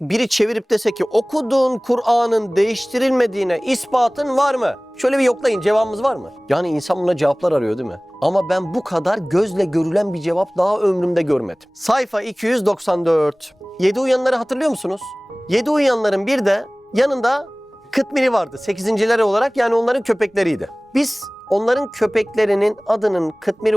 biri çevirip dese ki okuduğun Kur'an'ın değiştirilmediğine ispatın var mı? Şöyle bir yoklayın cevabımız var mı? Yani insan buna cevaplar arıyor değil mi? Ama ben bu kadar gözle görülen bir cevap daha ömrümde görmedim. Sayfa 294. Yedi uyanları hatırlıyor musunuz? Yedi uyanların bir de yanında kıtmiri vardı. Sekizincileri olarak yani onların köpekleriydi. Biz onların köpeklerinin adının kıtmiri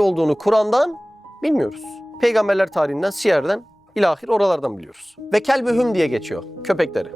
olduğunu Kur'an'dan bilmiyoruz. Peygamberler tarihinden, siyerden, ilahir oralardan biliyoruz. Ve kelbühüm diye geçiyor köpekleri.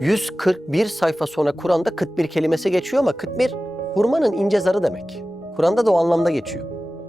141 sayfa sonra Kur'an'da kıtmir kelimesi geçiyor ama kıtmir hurmanın ince zarı demek. Kur'an'da da o anlamda geçiyor.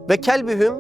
Ve kelbühüm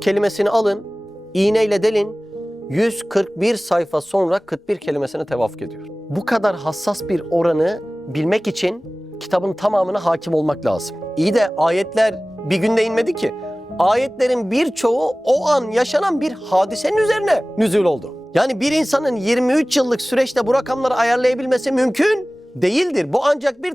kelimesini alın, iğneyle delin, 141 sayfa sonra kıtmir kelimesine tevafuk ediyor. Bu kadar hassas bir oranı bilmek için kitabın tamamına hakim olmak lazım. İyi de ayetler bir günde inmedi ki. Ayetlerin birçoğu o an yaşanan bir hadisenin üzerine nüzul oldu. Yani bir insanın 23 yıllık süreçte bu rakamları ayarlayabilmesi mümkün değildir. Bu ancak bir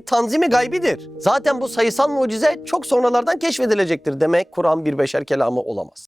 tanzimi gaybidir. Zaten bu sayısal mucize çok sonralardan keşfedilecektir. Demek Kur'an bir beşer kelamı olamaz.